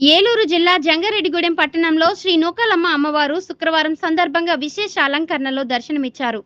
ఏలూరు జిల్లా జంగారెడ్డిగూడెం పట్టణంలో శ్రీ నూకలమ్మ అమ్మవారు శుక్రవారం సందర్భంగా విశేష అలంకరణలో దర్శనమిచ్చారు.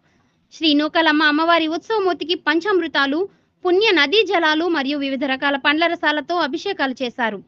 శ్రీ నూకలమ్మ అమ్మవారి ఉత్సవమూర్తికి పంచామృతాలు పుణ్య నదీ జలాలు మరియు వివిధ రకాల పండ్ల రసాలతో అభిషేకాలు చేశారు.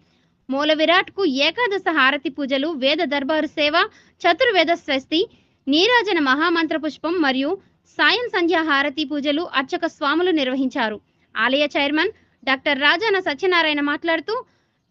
మూల విరాట్కు ఏకాదశ హారతి పూజలు వేద దర్బారు సేవ చతుర్వేద స్వస్తి నీరాజన మహామంత్ర పుష్పం మరియు సాయం సంధ్యా హారతి పూజలు అర్చక స్వాములు నిర్వహించారు. ఆలయ చైర్మన్ డాక్టర్ రాజాన సత్యనారాయణ మాట్లాడుతూ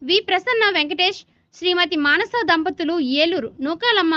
వి ప్రసన్న వెంకటేష్ శ్రీమతి మానస దంపతులు ఏలూరు. నూకాలమ్మ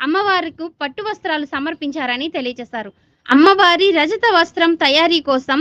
అమ్మవారికి పట్టు వస్త్రాలు సమర్పించారని తెలియజేశారు. అమ్మవారి రజత వస్త్రం తయారీ కోసం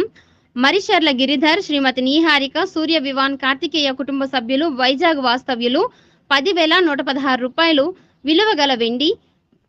మరిషర్ల గిరిధర్ శ్రీమతి నీహారిక సూర్య వివాన్ కార్తికేయ కుటుంబ సభ్యులు వైజాగ్ వాస్తవ్యులు పదివేల నూట పదహారు రూపాయలు విలువ గల వెండి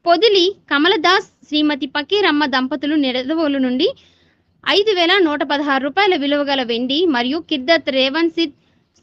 పొదిలి కమలదాస్ శ్రీమతి పకీరమ్మ దంపతులు నిడదవోలు నుండి ఐదు వేల నూట పదహారు రూపాయల విలువ గల వెండి మరియు కిద్దత్ రేవన్సిద్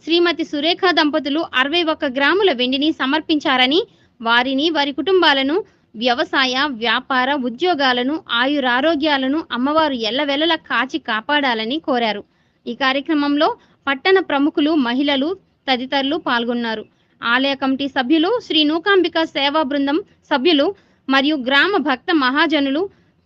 శ్రీమతి సురేఖ దంపతులు అరవై ఒక్క గ్రాముల వెండిని సమర్పించారని వారిని వారి కుటుంబాలను వ్యవసాయ వ్యాపార ఉద్యోగాలను ఆయురారోగ్యాలను అమ్మవారు ఎల్లవెల్లలా కాచి కాపాడాలని కోరారు. ఈ కార్యక్రమంలో పట్టణ ప్రముఖులు మహిళలు తదితరులు పాల్గొన్నారు. ఆలయ కమిటీ సభ్యులు శ్రీ నూకాంబిక సేవా బృందం సభ్యులు మరియు గ్రామ భక్త మహాజనులు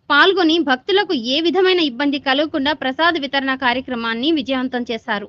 పాల్గొని భక్తులకు ఏ విధమైన ఇబ్బంది కలగకుండా ప్రసాద వితరణ కార్యక్రమాన్ని విజయవంతం చేశారు.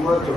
అమృతుడు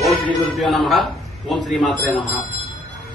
ఓం శ్రీ గురుభ్యో నమ. ఓం శ్రీ మాత్రే నమ.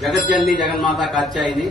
జగజ్జల్లి జగన్మాత కాత్యాయిని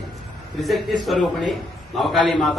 త్రిశక్తి స్వరూపిణి నవకాళీ మాత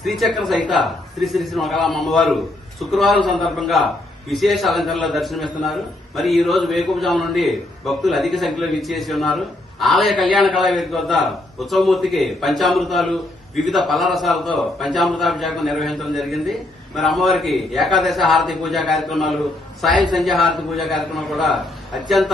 శ్రీచక్ర సహిత శ్రీ శ్రీ శ్రీ నవకాళమ్మ అమ్మవారు శుక్రవారం సందర్భంగా విశేష అలంకరణలో దర్శనమిస్తున్నారు. మరి ఈ రోజు వేకువజాము నుండి భక్తులు అధిక సంఖ్యలో విచ్చేసి ఉన్నారు. ఆలయ కళ్యాణ కళావేదిక వద్ద ఉత్సవమూర్తికి పంచామృతాలు వివిధ పలరసాలతో పంచామృతాభిషేకం నిర్వహించడం జరిగింది. మరి అమ్మవారికి ఏకాదశ హారతి పూజా కార్యక్రమాలు సాయం సంధ్య హారతి పూజా కార్యక్రమాలు కూడా అత్యంత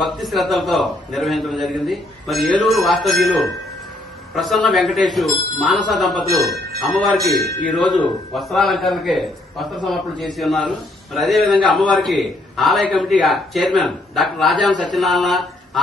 భక్తి శ్రద్ధలతో నిర్వహించడం జరిగింది. మరి ఏలూరు వాస్తవ్యులు ప్రసన్న వెంకటేష్ మానస దంపతులు అమ్మవారికి ఈ రోజు వస్త్రాలంకరణకి వస్త్ర సమర్పణ చేసి ఉన్నారు. మరి అదే విధంగా అమ్మవారికి ఆలయ committee chairman doctor Rajam Satyanarayana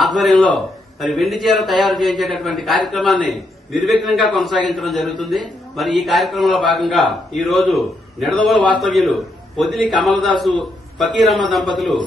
ఆధ్వర్యంలో మరి వెండి చీర తయారు చేయించేటటువంటి కార్యక్రమాన్ని నిర్విఘ్నంగా కొనసాగించడం జరుగుతుంది. మరి ఈ కార్యక్రమంలో భాగంగా ఈ రోజు నిడదవోలు వాస్తవ్యులు పొదిలి కమలదాసు ఫకీరమ్మ దంపతులు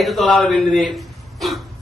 ఐదు తులాల వెండిని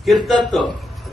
కిర్దత్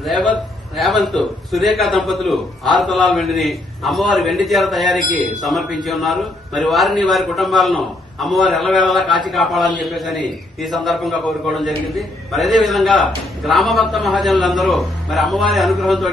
రేవత్ రేవంత్ సురేఖ దంపతులు ఆరు తులాల వెండిని అమ్మవారి వెండి చీర తయారీకి సమర్పించి ఉన్నారు. మరి వారిని వారి కుటుంబాలను అమ్మవారు ఎల్లవేళలా కాచి కాపాడాలని చెప్పేసి ఈ సందర్భంగా కోరుకోవడం జరిగింది. మరి అదే విధంగా గ్రామ భక్త మహాజనులందరూ మరి అమ్మవారి అనుగ్రహంతో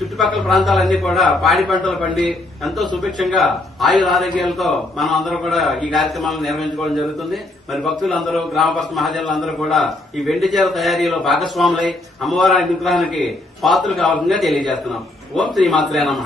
చుట్టుపక్కల ప్రాంతాలన్నీ కూడా పాడి పంటలు పండి ఎంతో సుభిక్షంగా ఆయుర ఆరోగ్యాలతో మనం అందరూ కూడా ఈ కార్యక్రమాలను నిర్వహించుకోవడం జరుగుతుంది. మరి భక్తులందరూ గ్రామ భక్త మహాజనులందరూ కూడా ఈ వెండి చీర తయారీలో భాగస్వాములై అమ్మవారి అనుగ్రహానికి పాత్రలు కావాలని తెలియజేస్తున్నాం. ఓం శ్రీమాత్రే నమ.